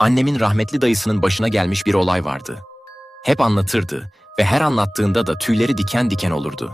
Annemin rahmetli dayısının başına gelmiş bir olay vardı. Hep anlatırdı ve her anlattığında da tüyleri diken diken olurdu.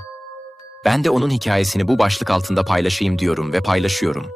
Ben de onun hikayesini bu başlık altında paylaşayım diyorum ve paylaşıyorum.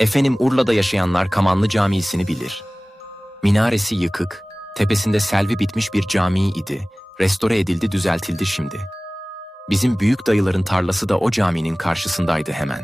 Efendim Urla'da yaşayanlar Kamanlı Camii'sini bilir. Minaresi yıkık, tepesinde selvi bitmiş bir cami idi. Restore edildi, düzeltildi şimdi. Bizim büyük dayıların tarlası da o caminin karşısındaydı hemen.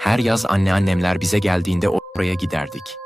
Her yaz anneannemler bize geldiğinde oraya giderdik.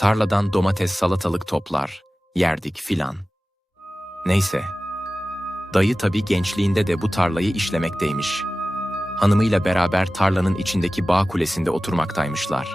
Tarladan domates, salatalık toplar, yerdik filan. Neyse. Dayı tabii gençliğinde de bu tarlayı işlemekteymiş. Hanımıyla beraber tarlanın içindeki bağ kulesinde oturmaktaymışlar.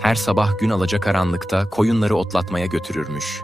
Her sabah gün alacakaranlıkta koyunları otlatmaya götürürmüş.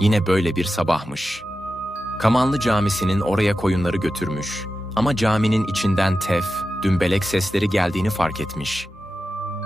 Yine böyle bir sabahmış. Kamanlı Camisi'nin oraya koyunları götürmüş. Ama caminin içinden tef, dümbelek sesleri geldiğini fark etmiş.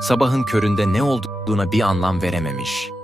Sabahın köründe ne olduğuna bir anlam verememiş.